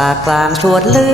สากลางชวดลึ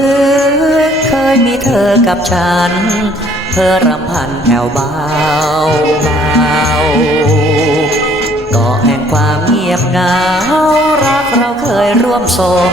ก เคยมีเธอกับฉัน เธอรำพันแผ่วเบาเบากาะแห่งความเงียบเหงา รักเราเคยร่วมสม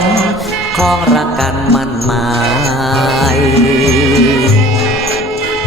คลองรักกันมันหมาย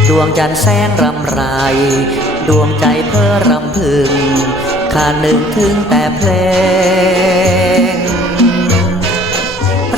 ดวงจันทร์แสนรำไร ดวงใจเพ้อรำพึงข้านึกถึงแต่เพลง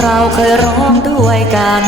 เราเคยร้องด้วยกัน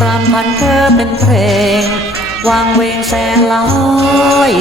รำพันเธอเป็นเพลง วางเวงแสนลอย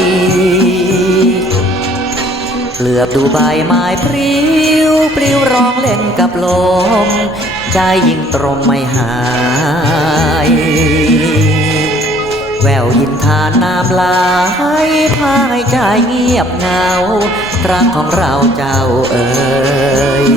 เหลือบดูใบไม้พริ้วปลิวร้องเล่นกับลม ใจยิ่งตรมไม่หาย แววยินทานน้ำไหลพายใจเงียบเงารักของเราเจ้าเอ๋ย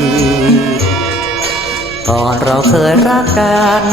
ก่อนเราเคยรักกัน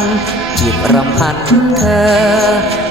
จิตรำพันเธอ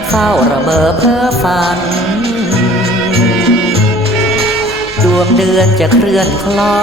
เฝ้าระเมอเพ้อฝัน ดวงเดือนจะเคลื่อนคล้อ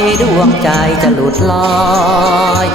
ย ดวงใจจะหลุดลอย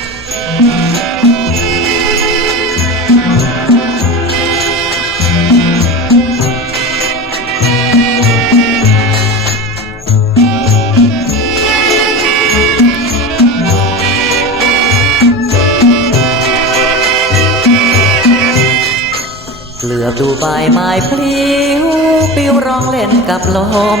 เหลือบดูใบไม้พลิ้วปิวร้องเล่นกับลม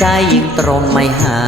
ใจยิ่งตรมไม่หา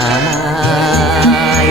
ย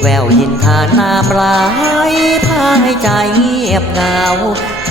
แววยินทานน้ำไหลพาให้ใจเงียบเงา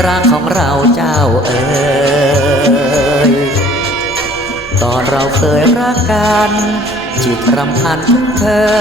ร่างของเราเจ้าเอ๋ยตอนเราเคยรักกัน จิตรำพันถึงเธอ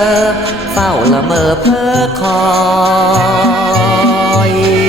เฝ้าละเมอเพ้อคอย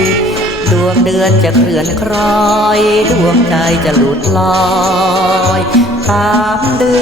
วงเดือนจะเคลื่อนคล้อย ดวงใจจะหลุดลอย ตามเดื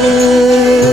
อน